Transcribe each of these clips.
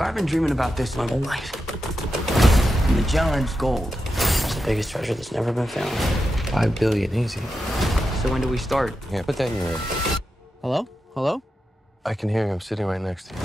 I've been dreaming about this my whole life. Magellan's gold. It's the biggest treasure that's never been found. Five billion, easy. So when do we start? Yeah, put that in your ear. Hello? Hello? I can hear you. I'm sitting right next to you.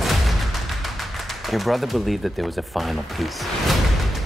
Your brother believed that there was a final piece.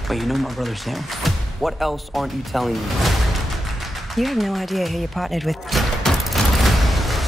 But you know my brother Sam? What else aren't you telling me? You have no idea who you're partnered with.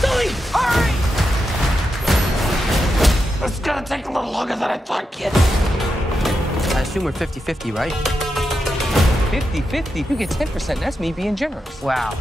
Sully! Hurry! It's gonna take a little longer than I thought, kid. I assume we're 50-50, right? 50-50? You get 10%. That's me being generous. Wow.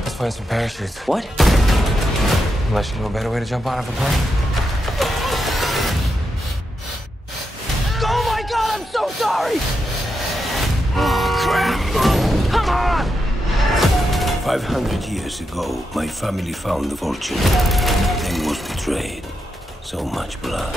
Let's find some parachutes. What? Unless you know a better way to jump out of a plane. Oh my god, I'm so sorry! Oh, crap! Come on! 500 years ago, my family found the fortune, then was betrayed. So much blood.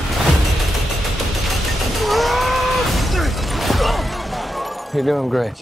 You're doing great,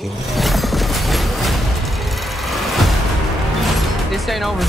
This ain't over.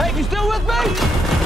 Hey, you still with me?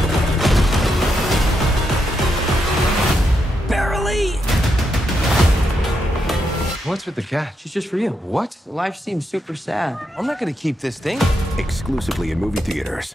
What's with the cat? She's just for you. What? Life seems super sad. I'm not gonna keep this thing. Exclusively in movie theaters.